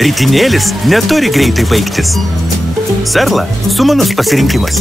Rytinėlis neturi greitai baigtis. Serla – sumanus pasirinkimas.